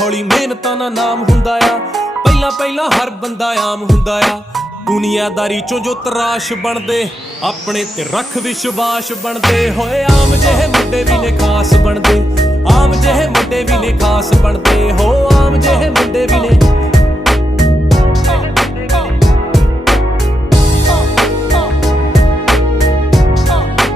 ਹੌਲੀ ਮਿਹਨਤਾਂ ਨਾਲ ਨਾਮ ਹੁੰਦਾ ਆ। ਪਹਿਲਾਂ ਪਹਿਲਾਂ ਹਰ ਬੰਦਾ ਆਮ ਹੁੰਦਾ ਆ। ਦੁਨੀਆਦਾਰੀ ਚੋਂ ਜੋ ਤਰਾਸ਼ ਬਣਦੇ, ਆਪਣੇ ਤੇ ਰੱਖ ਵਿਸ਼ਵਾਸ ਬਣਦੇ। ਹੋਏ ਆਮ ਜਿਹੇ ਮੁੰਡੇ ਵੀ ਨੇ ਖਾਸ ਬਣਦੇ, ਆਮ ਜਿਹੇ ਮੁੰਡੇ ਵੀ ਨੇ ਖਾਸ ਬਣਦੇ।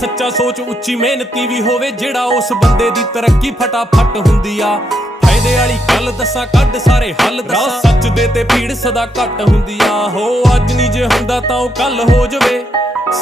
ਸੱਚਾ ਸੋਚ ਉੱਚੀ ਮਿਹਨਤੀ ਵੀ ਹੋਵੇ, ਜਿਹੜਾ ਉਸ ਬੰਦੇ ਦੀ ਤਰੱਕੀ ਫਟਾਫਟ ਹੁੰਦੀ ਆ। ਫਾਇਦੇ ਵਾਲੀ ਗੱਲ ਦੱਸਾਂ, ਕੱਢ ਸਾਰੇ ਹੱਲ ਦੱਸਾਂ। ਸੱਚ ਦੇ ਤੇ ਭੀੜ ਸਦਾ ਘੱਟ ਹੁੰਦੀ ਆ। ਹੋ, ਅੱਜ ਨਹੀਂ ਜੇ ਹੁੰਦਾ ਤਾਂ ਉਹ ਕੱਲ ਹੋ ਜਵੇ।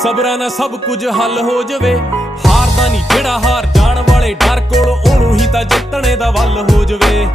ਸਬਰਾਂ ਨਾਲ ਸਭ ਕੁਝ ਹੱਲ ਹੋ ਜਵੇ। ਹਾਰਦਾ ਨਹੀਂ ਜਿਹੜਾ ਹਾਰ ਜਾਣ ਵਾਲੇ, ਡਰ ਕੋਲ ਉਹਨੂੰ ਹੀ ਤਾਂ ਜਿੱਤਣੇ ਦਾ ਵੱਲ ਹੋ ਜਾਵੇ।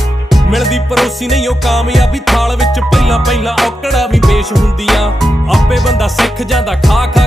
ਮਿਲਦੀ ਪਰੋਸੀ ਨਹੀਂ ਉਹ ਕਾਮਯਾਬੀ, ਥਾਲ ਵਿੱਚ ਪਹਿਲਾਂ ਪਹਿਲਾਂ ਔਕੜਾ ਵੀ ਪੇਸ਼ ਹੁੰਦੀ ਆ ਆਪੇ ਬੰਦਾ ਸਿੱਖ ਜਾਂਦਾ ਖਾ ਖਾ